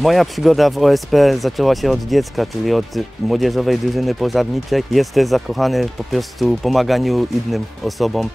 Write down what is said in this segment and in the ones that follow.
Moja przygoda w OSP zaczęła się od dziecka, czyli od młodzieżowej drużyny pożarniczej. Jestem zakochany po prostu pomaganiu innym osobom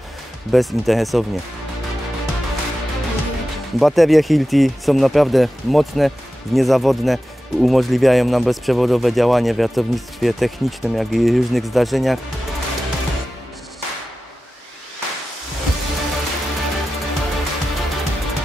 bezinteresownie. Baterie Hilti są naprawdę mocne, niezawodne. Umożliwiają nam bezprzewodowe działanie w ratownictwie technicznym, jak i różnych zdarzeniach.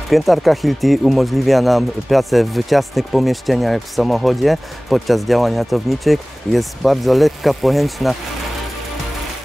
Piętarka Hilti umożliwia nam pracę w ciasnych pomieszczeniach jak w samochodzie podczas działań ratowniczych. Jest bardzo lekka, poręczna,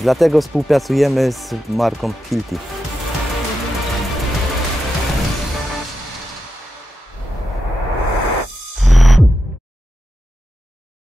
dlatego współpracujemy z marką Hilti.